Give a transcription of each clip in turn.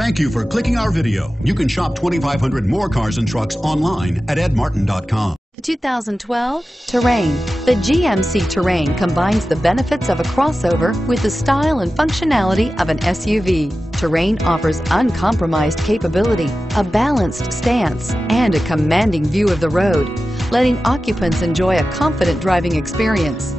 Thank you for clicking our video. You can shop 2,500 more cars and trucks online at edmartin.com. The 2012 Terrain. The GMC Terrain combines the benefits of a crossover with the style and functionality of an SUV. Terrain offers uncompromised capability, a balanced stance, and a commanding view of the road, letting occupants enjoy a confident driving experience.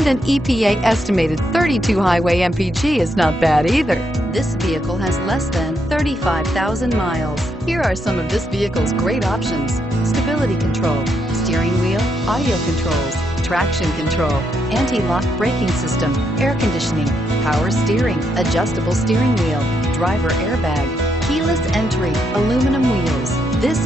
And an EPA estimated 32 highway MPG is not bad either. This vehicle has less than 35,000 miles. Here are some of this vehicle's great options. Stability control, steering wheel, audio controls, traction control, anti-lock braking system, air conditioning, power steering, adjustable steering wheel, driver airbag, keyless entry, aluminum wheels. This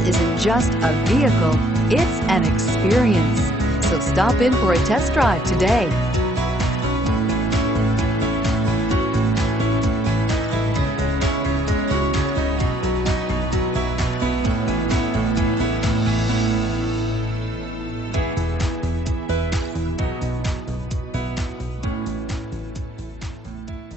isn't just a vehicle, it's an experience. So stop in for a test drive today.